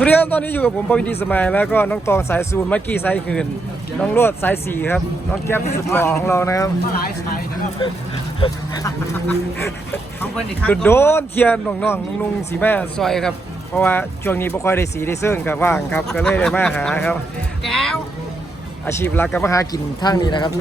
สวัสดีครับตอนนี้อยู่กับผมปวินดีสมัยแล้วก็น้องตองสายศูนย์มักกี้สายคืนน้องโรดสายสี่ครับ น้องแก้มสุดหล่อของเรานะครับ หลายสายนะครับของเพิ่นอีกครั้งโดนๆเทียนน้องๆนุ่งๆสีแม่ซอยครับ เพราะว่าช่วงนี้บ่ค่อยได้สีได้เสื่องกับว่างครับ ก็เลยได้มาหาครับ แก้วอาชีพหลักกับมาหากินทางนี้นะครับ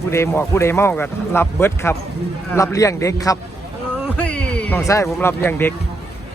ผู้ใดหมอกผู้ใดเมาก็รับเบิดครับ รับเลี้ยงเด็กครับเฮ้ยน้องชายผมรับเลี้ยงเด็ก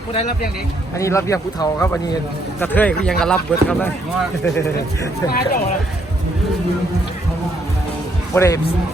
ผู้ใดรับเลี้ยงเด็กอันนี้รับเลี้ยงผู้เฒ่าครับ อันนี้กระเทยคือยังก็รับเบิดครับนะมาโจละบ่ได้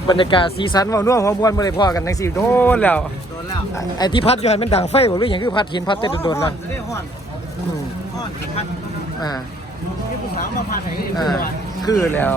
บรรยากาศสีสันเว่านัวหัวมวนบ่ได้พอกันจังซี่โดนแล้วโดนแล้วไอ้ที่พัดอยู่ให้มันดังไฟบ่หรือหยังคือพัดเห็นพัดเต้นโดนๆแล้วเรียกฮ้อนอืมฮ้อนพันอ่าที่ผู้สาวมาพาไหนอ่าคือแล้ว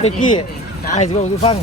เมื่อกี้ไอ้สิบอกสิฟัง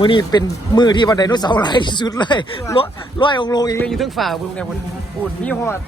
มื้อนี้เป็นมื้อที่วันไดโนเสาร์หลายที่สุดเลยร้อยร้อยองค์ลงอีกเลยอยู่เทั้งฝ่าเบิ่งแน่พุ่นพูดมีฮอด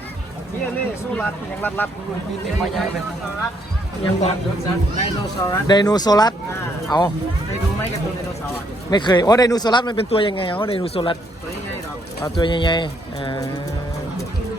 มีอันนี้สู้รัดยังรัดรัดๆมีเต็มมาใหญ่เลยยังบอกไดโนเสาร์ไดโนเสารัสเอาได้ดูไหมกับตัวไดโนเสาร์อะไม่เคยอ๋อไดโนเสารัสมันเป็นตัวยังไงอ๋อไดโนเสารัสตัวยังไงดอกเอาตัวใหญ่ๆอ่า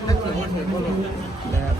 ถ้าเกิดคนเห็นคนรู้นะครับ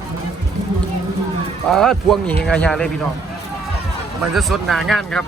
อ๋อพวงนี่เฮงอาญาเลยพี่น้องมันจะสดหนางานครับ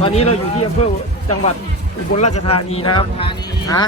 ตอนนี้เราอยู่ที่อำเภอ จังหวัดอุบลราชธานีนะครับธานีฮะ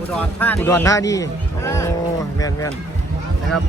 อุดรธานีอุดรธานีโอ้แม่นแม่นนะครับ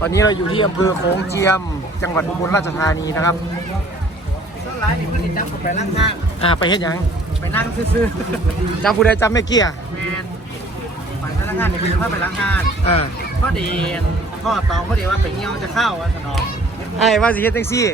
ตอนนี้เราอยู่ที่อำเภอโขงเจียม จังหวัดอุบลราชธานีนะครับส่วนหลายนี่เพิ่นสิจับเข้าไปล้างทางอ่าไปเฮ็ดหยังไปนั่งซื่อจำผู้ใดจำไม่เกี้ยๆแมนไปล้างงานนี่คือพาไปล้างงานอ่าพอดีพ่อตองพอดีว่าไปเหี่ยวจะเข้าวันสนองไอ้ว่าสิเฮ็ดจังซี่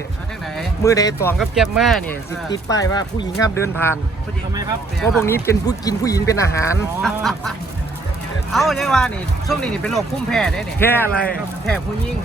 มาจากไหนมือใดตองกับแก๊บมาเนี่ยสิติดป้ายว่าผู้หญิงห้ามเดินผ่านพอดีทำไมครับเพราะพวกนี้เป็นผู้กินผู้หญิงเป็นอาหารเอาเรียกว่านี่ช่วงนี้นี่เป็นโรคพุ่มแพ้ได้เนี่ยแพ้อะไร แพ้ผู้ยิ่ง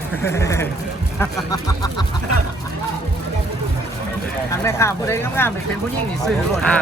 ทางแม่ค้าผู้ใดงามๆเป็นผู้ยิ่งนี่ซื้อรถอ่า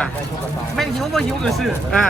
แม่นหิวบ่หิวก็ซื้ออ่า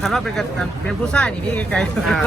คันว่าเป็นกันเป็นผู้ชายนี่พี่ไกลอ่าๆคั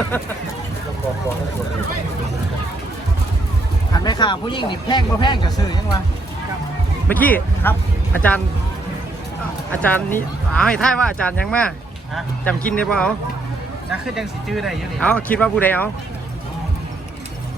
น แม่ค้าผู้ยิ่งนี่แพงบ่แพงก็ซื้อยังวะเมื่อกี้ครับอาจารย์ อาจารย์นี่เอาให้ท่ายว่าอาจารย์ยังมาฮะจำกินได้เปล่าจะขึ้นยังสิจื้อได้อยู่นี่เอาคิดว่าผู้ใดเอา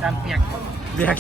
จานเปียกเรียก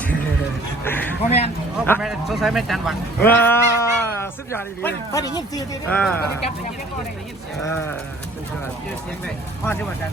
พ่อแม่นพ่อแม่นสงสัยแม่นจานหวังว้าสุดยอดดีพอดีพอดียินเสียงดีอ่าจับเสียงได้ยินเสียงอ่าสุดยอดยืนเสียงได้พ่อที่ว่าจาน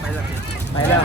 ไปเลยไปแล้ว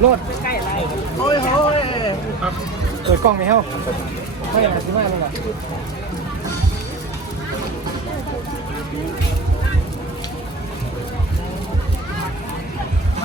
โลดโอ้ยโอ้ยเปิดกล้องไหมเฮ้าไม่อะสิมาเลยล่ะ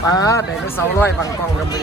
ป้าไดโนเสาร์ร้อยบังกล้องกันเล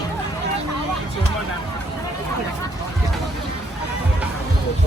ย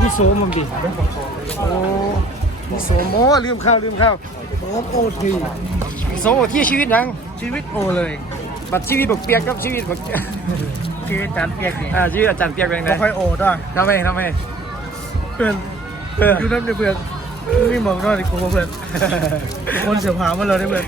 นี่โสมมันดิโอ้นี่โสมโอ้ลืมข้าวลืมข้าวโอ้โอทีโสมที่ชีวิตยังชีวิตโอเลย บัดชีวิตบักเปียกกับชีวิตบักคือจานเปียกนี่อ่าชีวิตอาจารย์เปียกเป็นไงไม่ค่อยโอด้วยทำไมทำไมเพื่อนเอออยู่น้ำเพื่อนนี่มองนอนอีกคนเพื่อนคนเสือผามาเลยได้เพื่อน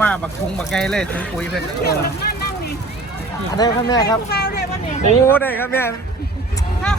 มาบักทุงบักไงเลยถุงปุ๋ยเพื่อนอันนี้ครับแม่ครับข้าวได้ปะเนี่ยโอ้ได้ครับแม่ถ้า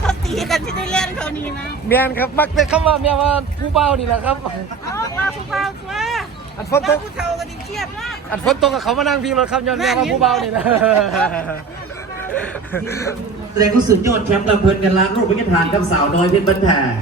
เขาตีกันที่ได้เล่นเขานี้นะแม่นครับ มักแต่คำว่าแม่ว่าผู้เบานี่แหละครับเอามาผู้เบาว่าอันฝนตถ้ากผู้เฒ่ากันเครียดมากอันฝนตกกับเขามานั่งพิงรถครับย้อนแม่ว่าผู้เบานี่นะแสดงว่าสุดยอดแชมป์ลำเพลินกันล้านรูปพิธานกับสาวน้อยเพชรบันแทง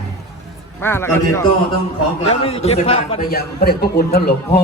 มาแล้วก่กัอนนพี่อื่นน้องก็ต้องขอกราบทุกการไปยังพระเดชพระคุณท่านหลวงพ่อ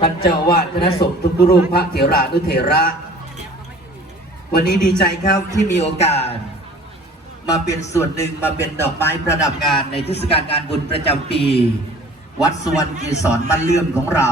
ท่านเจ้าวาดคณะสงฆ์ทุกรูปพระเถรานุเถระ วันนี้ดีใจครับที่มีโอกาส มาเป็นส่วนหนึ่งมาเป็นดอกไม้ประดับงานในเทศกาลงานบุญประจำปี วัดสวรรณกีสรบ้านเลื่อมของเรา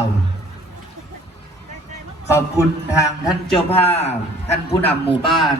ขอบคุณทางท่านเจ้าภาพ ท่านผู้นำหมู่บ้าน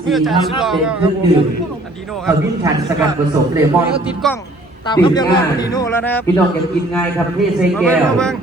เพื่ออาจารย์สุดหล่อครับผมอันดีโน่คขรัอบงยิ่งขันสกัดผสมเลมอนนี่ก็ติดกล้อง ตามคำเรียกร้องของดีโน่แล้วนะครับพี่น้องอยากกินง่ายครับเทใส่มาแก้เบิ่งวมาเบิ่ง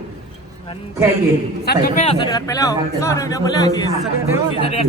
แค่เย็นท่านเป็นแม่เสด็จไปแล้วข้อหนึ่งเดี๋ยวมาเลิกสิเสด็จเดี๋ยวเสด็จ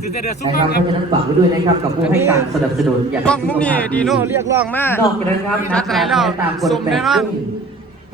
เสด็จเดี๋ยวสู้นะคกัรันบเพราะฉะนั้นฝากไว้ด้วยนะครับกับผู้ให้การสนับสนุนอยากกล้องมุมนี้ดีโน่เรียกร้องมากนอกจากนั้นครับนัดไหนแล้วตามคนสุ่มแบแน่บนอน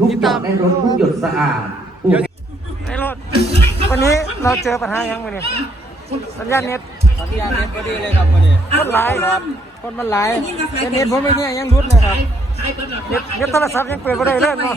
ทุกหยดได้รถทุกหยดสะอาดเดี๋ยวไอ้รถวันนี้เราเจอปัญหายังไงเนี่ยสัญญาณเน็ตสัญญาณเน็ตพอดีเลยครับพอดีคนหลายครับคนมันหลายแต่เน็ตผมไม่เนี่ยยังรุดเลยครับ เน็ตเน็ตโทรศัพท์ยังเปิดไม่ได้เลยเนาะ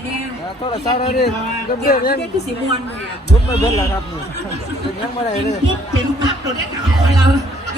โทรศัพท์เราดิเดิมเดิมยังคือสีมวนเลยอะรุดไม่เบิดแล้วครับนี่ยังไม่ได้เลยเรา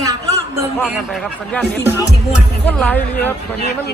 อยากลอกเบิ่งพ่อกันไปครับสัญญาณเน็ตสีสีมวนคนหลายเลยครับวันนี้มัน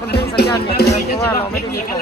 มันเป็นสัญญาณเน็ตเลยเพราะว่าเราไม่ได้มีของ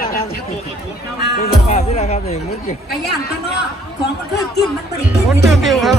ดูสภาพที่ไรครับนี่มุดจิกระย่างข้างนอกของมันเคยกินมันบริกินคนเดียวๆครับ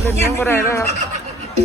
เล่นยังไม่ได้เลยครับ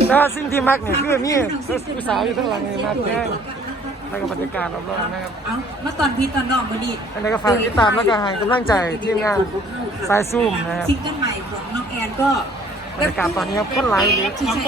แต่ว่าสิ่งที่มักเนี่ยคือนี่ผู้สาวอยู่ข้างหลังนี่มากแน่ แล้วก็บรรยากาศรอบๆนะครับเอามาตอนพี่ตอนน้องบดีอันนี้ก็ฝากติดตามแล้วก็ให้กำลังใจทีมงานสายซูมนะครับซิงเกิลใหม่ของน้องแอนก็บรรยากาศตอนนี้ครับคนไหลเลยที่ใช่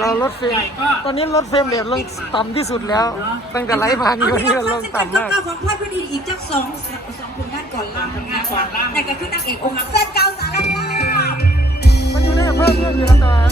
เราลดเฟรมตอนนี้ลดเฟรมเรทลงต่ำที่สุดแล้ว ตั้งแต่ไหลผ่านนี้วันนี้เราลงต่ำมากเก้าของพ่อพอดีอีกจักสองสองผลงานก่อนลางงานก่อนล่างนั่นก็คือนางเอกองค์หลักแฟนเก่าสารพัดมันอยู่ในอำเภอเมืองอยู่แล้วแต่ว่ามัน